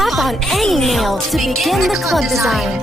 Tap on any nail to begin the club design.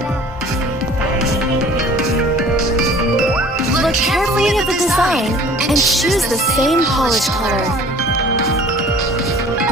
Look carefully at the design and choose the same polish color.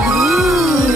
Ooh.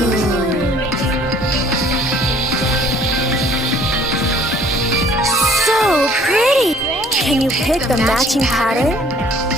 So pretty! Can you pick the matching pattern?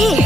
Chic!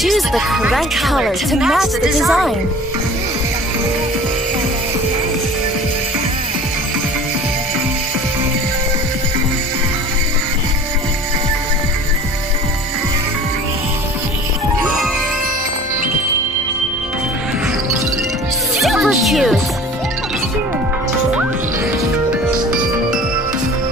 Choose the correct color to match the design. Super cute!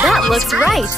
That looks right!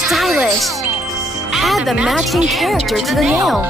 Stylish! Add the matching character to the nail.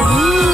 Ooh.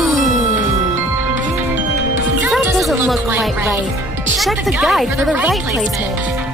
That doesn't look quite right. Check the guide for the right placement.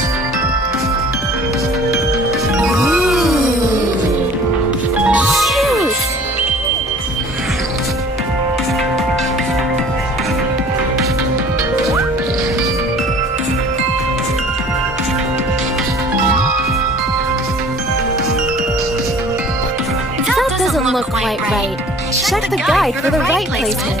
Doesn't look quite right. Check the guide for the right placement.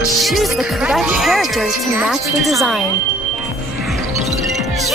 Choose the correct character to match the design.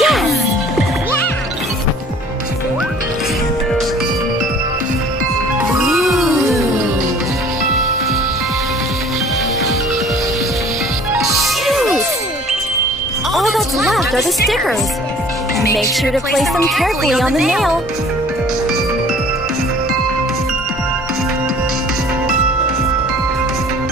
Yes! Left are the stickers. Make sure to place them carefully on the nail.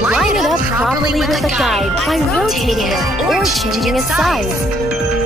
Line it up properly with the guide by rotating it or changing its size.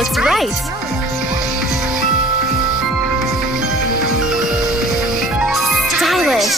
Looks right! Stylish!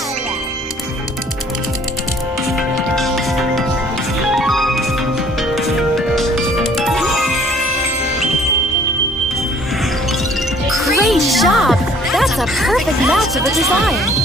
Great job! That's a perfect match of the design.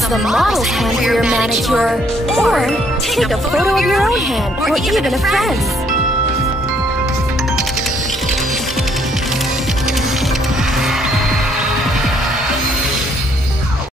Use the model's hand for your manicure, or take a photo of your own hand, or even a friend's.